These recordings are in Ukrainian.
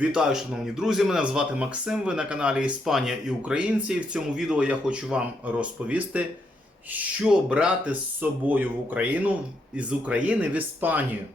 Вітаю, шановні друзі! Мене звати Максим. Ви на каналі Іспанія і Українці. І в цьому відео я хочу вам розповісти, що брати з собою в Україну із України в Іспанію,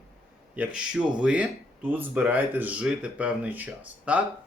якщо ви тут збираєтесь жити певний час. Так?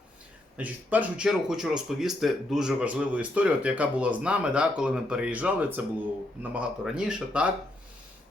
Значить, в першу чергу хочу розповісти дуже важливу історію, от яка була з нами, да, коли ми переїжджали. Це було набагато раніше. Так?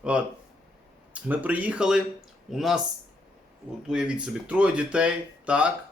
От. Ми приїхали. У нас, от уявіть собі, троє дітей, так.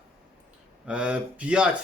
Е, П'ять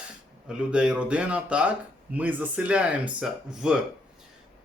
людей родина, так. Ми заселяємося в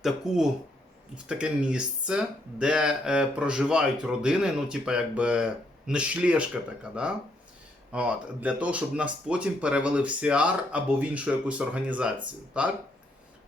таку, в таке місце, де е, проживають родини, ну, типа, якби ночлежка така, да? От, для того, щоб нас потім перевели в СІАР або в іншу якусь організацію. Так?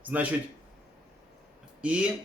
Значить, і,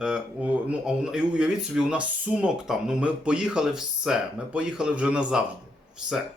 ну, а у- і уявіть собі, у нас сумок там. Ну, ми поїхали все. Ми поїхали вже назавжди. Все.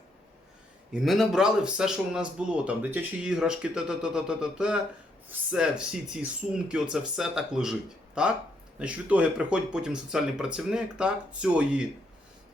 І ми набрали все, що у нас було. Там дитячі іграшки, та-та-та-та-та-та, все, всі ці сумки, оце все так лежить. Так? Значить, в ітогі приходить потім соціальний працівник, так, цієї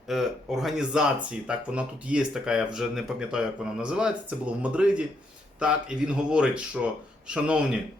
е, організації, так, вона тут є така, я вже не пам'ятаю, як вона називається, це було в Мадриді. Так, і він говорить, що, шановні,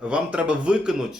вам треба викинути,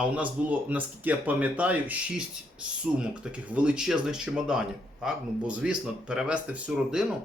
а у нас було, наскільки я пам'ятаю, 6 сумок, таких величезних чемоданів. Так? Ну, бо, звісно, перевезти всю родину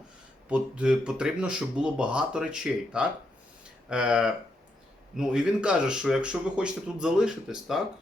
потрібно, щоб було багато речей. Так? Е, ну, і він каже, що якщо ви хочете тут залишитись, так?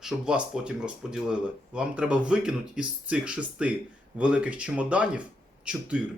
щоб вас потім розподілили, вам треба викинути із цих шести великих чемоданів чотири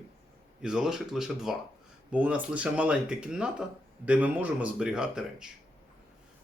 і залишити лише два. Бо у нас лише маленька кімната, де ми можемо зберігати речі.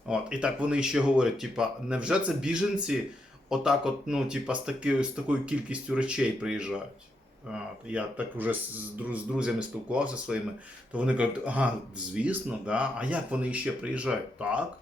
От, і так вони ще говорять: типа, невже це біженці отак, от, ну, типа, з з такою кількістю речей приїжджають? От, я так вже з, з друз- з друзями спілкувався своїми, то вони кажуть, ага, звісно, да. а як вони ще приїжджають? Так.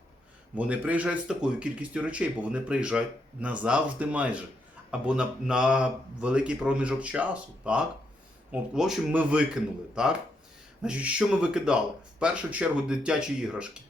Вони приїжджають з такою кількістю речей, бо вони приїжджають назавжди майже. Або на, на великий проміжок часу, так? От, в общем, ми викинули, так? Значить, що ми викидали? В першу чергу дитячі іграшки.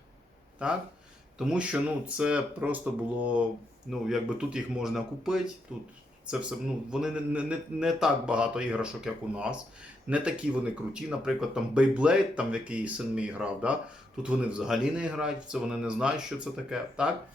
Так? Тому що ну, це просто було, ну, якби тут їх можна купити, тут це все, ну, вони не, не, не, так багато іграшок, як у нас. Не такі вони круті. Наприклад, там Beyblade, там в який син мій грав, да? тут вони взагалі не грають, це вони не знають, що це таке. Так?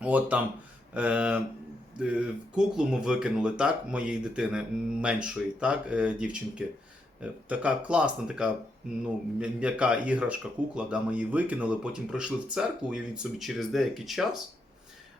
От там е, е, куклу ми викинули, так, моєї дитини меншої, так, е, дівчинки. Е, Така класна, така ну, м'яка іграшка, кукла, да, ми її викинули, потім прийшли в церкву, уявіть собі, через деякий час,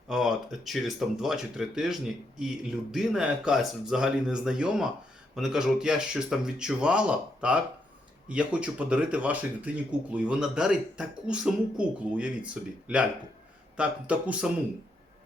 от, через там 2 чи 3 тижні, і людина якась взагалі незнайома, вона каже: От я щось там відчувала, так, і я хочу подарити вашій дитині куклу. І вона дарить таку саму куклу, уявіть собі, ляльку. Так, таку саму.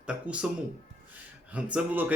Таку саму. Це було,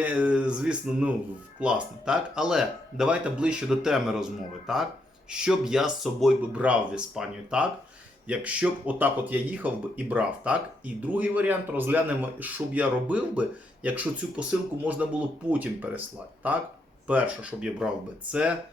звісно, ну, класно, так? Але давайте ближче до теми розмови, так? Що б я з собою би брав в Іспанію, так? Якщо б отак от я їхав би і брав, так? І другий варіант розглянемо, що б я робив би, якщо цю посилку можна було потім переслати, так? Перше, що б я брав би, це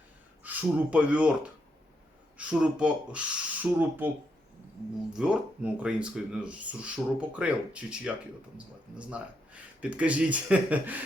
шуруповерт. Шурупо, шуруповерт, ну, українською, шурупокрил, чи, чи як його там звати, не знаю. Підкажіть,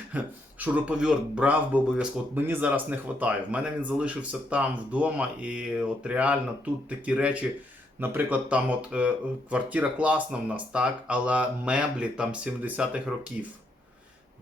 шуруповерт брав би обов'язково. От мені зараз не вистачає. В мене він залишився там вдома, і от реально тут такі речі. Наприклад, там от е, квартира класна в нас, так, але меблі там 70-х років.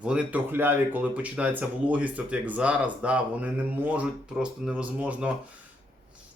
Вони трухляві, коли починається вологість, от як зараз, да, вони не можуть, просто невозможно.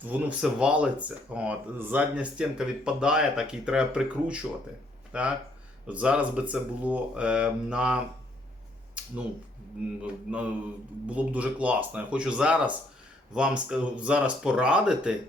Воно все валиться. От, задня стінка відпадає, так її треба прикручувати. Так? Зараз би це було е, на, ну, на, було б дуже класно. Я хочу зараз вам зараз порадити.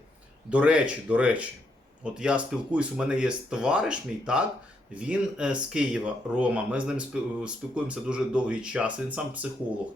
До речі, до речі, от я спілкуюсь, у мене є товариш мій, так? Він е, з Києва, Рома. Ми з ним спілкуємося дуже довгий час. Він сам психолог.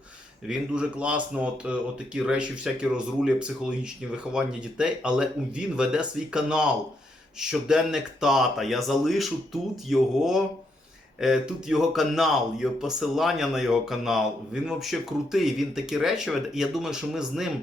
Він дуже класно, от, е, от такі речі, всякі розрулює психологічні виховання дітей, але він веде свій канал Щоденник тата. Я залишу тут його. е, Тут його канал, його посилання на його канал. Він взагалі крутий. Він такі речі веде. І я думаю, що ми з ним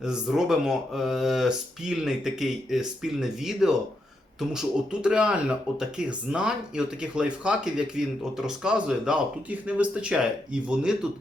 зробимо е, спільний такий, е, спільне відео. Тому що отут реально от таких знань і от таких лайфхаків, як він от розказує, да, тут їх не вистачає. І вони тут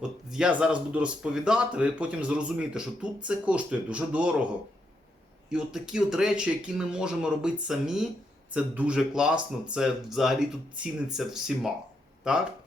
От я зараз буду розповідати, ви потім зрозумієте, що тут це коштує дуже дорого. І от такі от речі, які ми можемо робити самі, це дуже класно, це взагалі тут ціниться всіма. Так?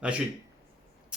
Значить,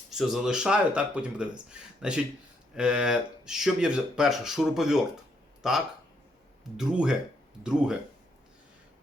все залишаю, так, потім подивитися. Значить, е, що б я взяв? Перше, шуруповерт. Так? Друге, друге.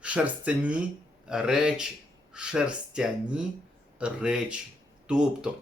Шерстяні речі. Шерстяні речі. Тобто,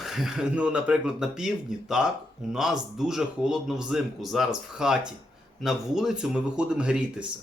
ну, наприклад, на півдні, так, у нас дуже холодно взимку. Зараз в хаті. На вулицю ми виходимо грітися.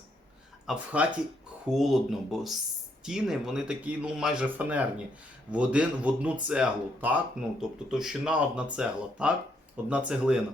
А в хаті холодно, бо стіни вони такі, ну, майже фанерні. В, один, в одну цеглу, так? Ну, тобто товщина одна цегла, так? Одна цеглина.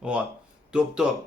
От. Тобто,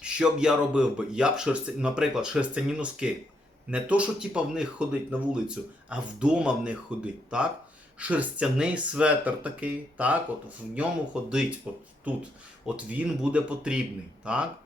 що б я робив би? Я б шерстя... наприклад, шерстяні носки. Не то, що типа в них ходить на вулицю, а вдома в них ходить, так? Шерстяний светр такий, так, от в ньому ходить, от тут. От він буде потрібний, так?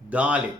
Далі.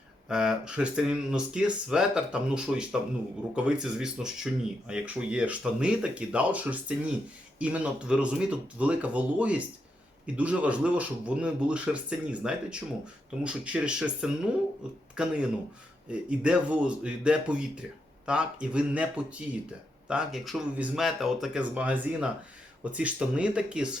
Е, шерстяні носки, светр, там, ну що там, ну, рукавиці, звісно, що ні. А якщо є штани такі, да, от шерстяні. Іменно, ви розумієте, тут велика вологість, і дуже важливо, щоб вони були шерстяні. Знаєте чому? Тому що через шерстяну тканину е, воз, іде повітря, так? і ви не потієте. Так? Якщо ви візьмете отаке з магазина, оці штани такі з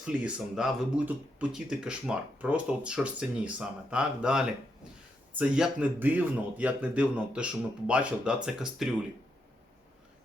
флісом, да, ви будете потіти кошмар. Просто от шерстяні саме. Так? Далі. Це як не дивно, от як не дивно, те, що ми побачили, да, це кастрюлі.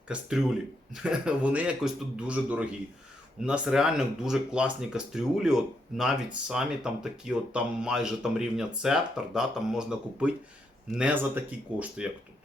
Кастрюлі. Вони якось тут дуже дорогі. У нас реально дуже класні кастрюлі, от навіть самі там такі, от там майже там рівня цептер, да, там можна купити не за такі кошти, як тут.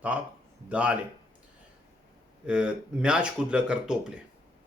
Так? Далі. Е, м'ячку для картоплі.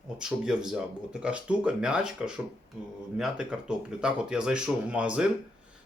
От щоб я взяв. Бо така штука, м'ячка, щоб е, м'яти картоплю. Так, от я зайшов в магазин,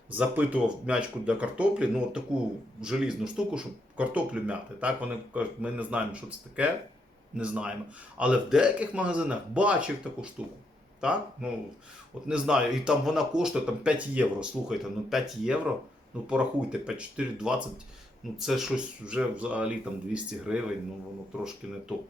запитував м'ячку для картоплі, ну от таку желізну штуку, щоб картоплю м'яти. Так, вони кажуть, ми не знаємо, що це таке, не знаємо. Але в деяких магазинах бачив таку штуку. Так? Ну, от не знаю, і там вона коштує там, 5 євро. Слухайте, ну 5 євро, ну порахуйте, 5, 4, 20, ну це щось вже взагалі там 200 гривень, ну воно трошки не то.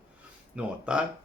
Ну, так?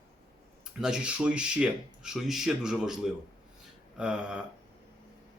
Значить, що іще? Що іще дуже важливо? Е,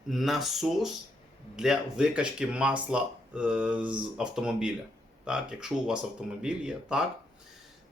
насос для викачки масла е, з автомобіля. Так, якщо у вас автомобіль є, так.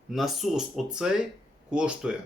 Насос оцей коштує.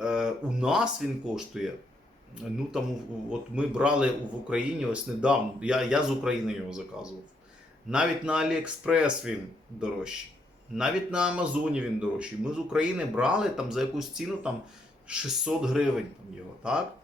Е, у нас він коштує. Ну там, от ми брали в Україні ось недавно. Я, я з України його заказував. Навіть на AliExpress він дорожчий. Навіть на Амазоні він дорожчий. Ми з України брали там за якусь ціну там 600 гривень там його, так?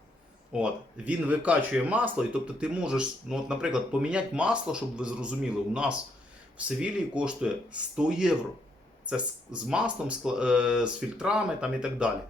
От, він викачує масло, і тобто ти можеш, ну, от, наприклад, поміняти масло, щоб ви зрозуміли, у нас в Севілії коштує 100 євро. Це з, маслом, е, з фільтрами там, і так далі.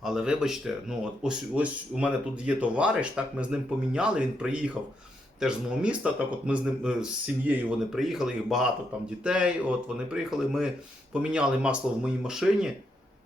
Але вибачте, ну от ось, ось у мене тут є товариш, так ми з ним поміняли, він приїхав теж з мого міста. Так, от ми з ним е, з сім'єю вони приїхали, їх багато там дітей. От вони приїхали. Ми поміняли масло в моїй машині.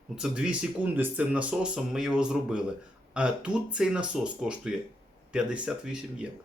Ну, це 2 секунди з цим насосом ми його зробили. А тут цей насос коштує 58 євро.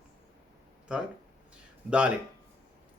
Так? Далі.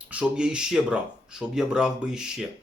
Що б я іще брав? Що б я брав би іще?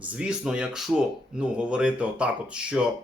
Звісно, якщо ну, говорити отак, от, що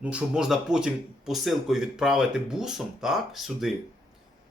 ну, що можна потім посилкою відправити бусом так, сюди,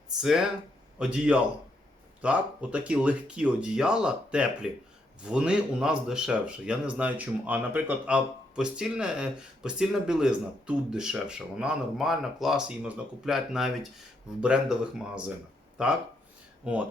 це одіяло. Так? Отакі легкі одіяла, теплі, вони у нас дешевше. Я не знаю чому. А, наприклад, а постільна, е, постільна білизна тут дешевша. Вона нормальна, клас, її можна купляти навіть в брендових магазинах. Так? От.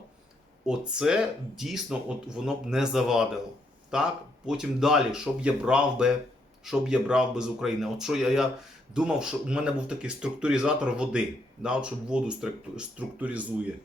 Оце дійсно от воно б не завадило. Так? Потім далі, що б я брав би, що б я брав би з України. От що я, я думав, що у мене був такий структуризатор води, да, от, щоб воду структуризує.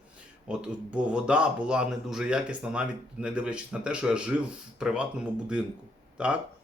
От, бо вода була не дуже якісна, навіть не дивлячись на те, що я жив в приватному будинку. Так?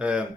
Е,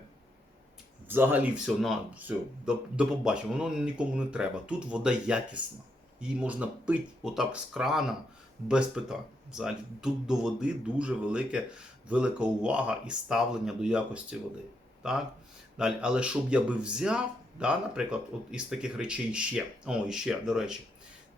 взагалі все, на, все, до, до побачення, воно нікому не треба. Тут вода якісна. Її можна пити отак з крана без питань. Взагалі, тут до води дуже велике, велика увага і ставлення до якості води. Так? Далі, але щоб я би взяв, да, наприклад, от із таких речей ще, о, ще, до речі,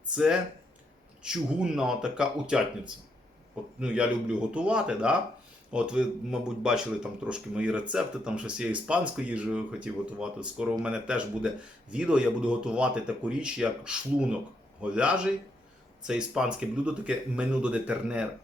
це чугунна така утятниця. От, ну, я люблю готувати, да? От ви, мабуть, бачили там трошки мої рецепти, там щось я іспанську їжу хотів готувати. Скоро у мене теж буде відео. Я буду готувати таку річ, як шлунок говяжий. Це іспанське блюдо, таке менудо де тернера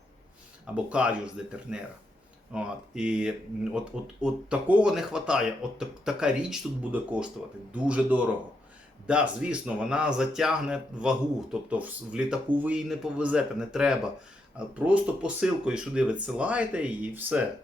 або кажус де тернера. От, і от, от, от такого не вистачає. От так, така річ тут буде коштувати дуже дорого. Да, звісно, вона затягне вагу, тобто в, в літаку ви її не повезете, не треба. Просто посилкою сюди відсилаєте її і все.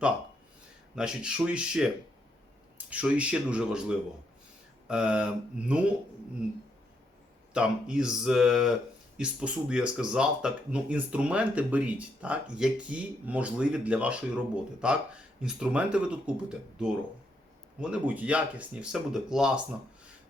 Так. Значить, що іще? Що іще дуже важливо? Е, ну, там із, е, із посуди я сказав, так, ну, інструменти беріть, так, які можливі для вашої роботи. Так? Інструменти ви тут купите дорого. Вони будуть якісні, все буде класно.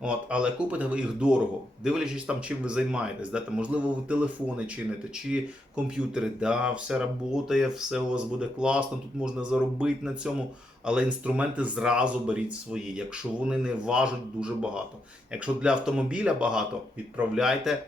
От, але купите ви їх дорого, дивлячись там, чим ви займаєтесь. Да? Там, можливо, ви телефони чините чи комп'ютери. Да, все працює, все у вас буде класно, тут можна заробити на цьому. Але інструменти зразу беріть свої, якщо вони не важать дуже багато. Якщо для автомобіля багато, відправляйте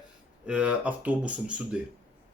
автобусом сюди.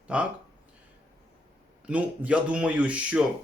Так? Ну, я думаю, що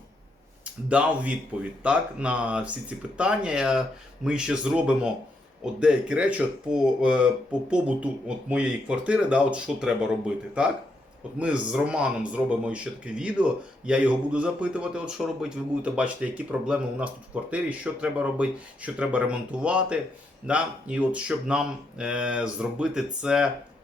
дав відповідь так, на всі ці питання. Ми ще зробимо от деякі речі от по, е, по побуту от моєї квартири, да, от що треба робити. так? От ми з Романом зробимо ще таке відео. Я його буду запитувати, от що робити. Ви будете бачити, які проблеми у нас тут в квартирі, що треба робити, що треба ремонтувати. Да? І от щоб нам е, зробити це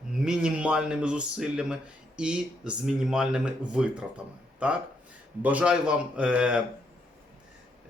мінімальними зусиллями і з мінімальними витратами. Так? Бажаю вам. Е,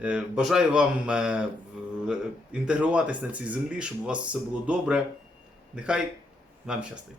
Е, Бажаю вам е, інтегруватись на цій землі, щоб у вас все було добре. Нехай вам щастить.